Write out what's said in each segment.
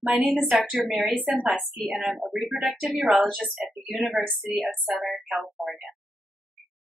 My name is Dr. Mary Samplaski, and I'm a reproductive urologist at the University of Southern California.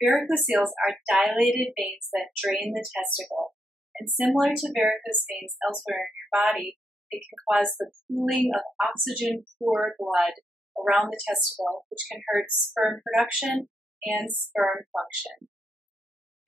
Varicocele are dilated veins that drain the testicle, and similar to varicose veins elsewhere in your body, it can cause the pooling of oxygen poor blood around the testicle, which can hurt sperm production and sperm function.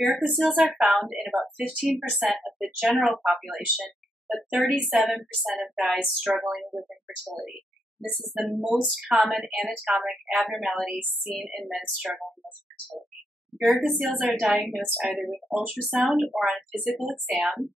Varicoceles are found in about 15% of the general population but 37% of guys struggling with infertility. This is the most common anatomic abnormality seen in men struggling with fertility. Varicoceles are diagnosed either with ultrasound or on physical exam.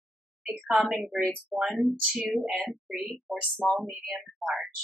They come in grades 1, 2, and 3, or small, medium, and large.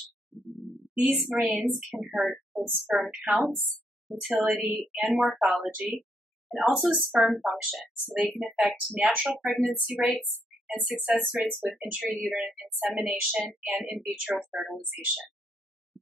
These veins can hurt both sperm counts, motility, and morphology, and also sperm function. So they can affect natural pregnancy rates and success rates with intrauterine insemination and in vitro fertilization.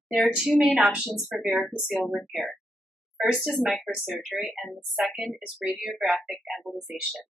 There are two main options for varicocele repair. First is microsurgery, and the second is radiographic embolization.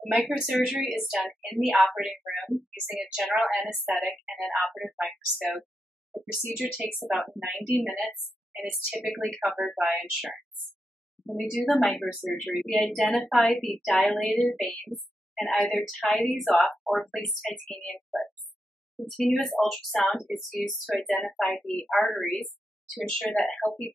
The microsurgery is done in the operating room using a general anesthetic and an operative microscope. The procedure takes about 90 minutes and is typically covered by insurance. When we do the microsurgery, we identify the dilated veins and either tie these off or place titanium clips. Continuous ultrasound is used to identify the arteries to ensure that healthy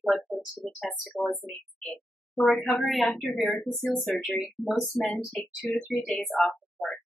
blood flow to the testicle is maintained. For recovery after varicocele surgery, most men take two to three days off of work,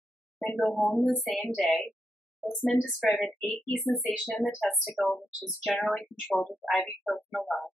then go home the same day. Most men describe an achy sensation in the testicle, which is generally controlled with ibuprofen alone.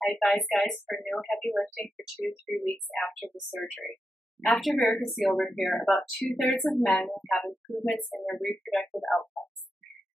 I advise guys for no heavy lifting for two to three weeks after the surgery. After varicocele repair, about two thirds of men will have improvements in their reproductive outcomes.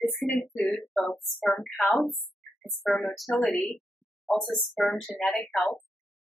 This can include both sperm counts and sperm motility, also sperm genetic health,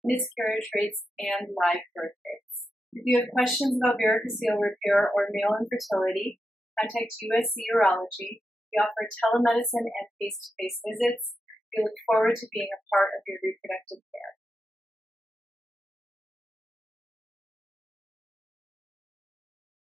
miscarriage rates, and live birth rates. If you have questions about varicocele repair or male infertility, contact USC Urology. We offer telemedicine and face to face visits. We look forward to being a part of your reproductive.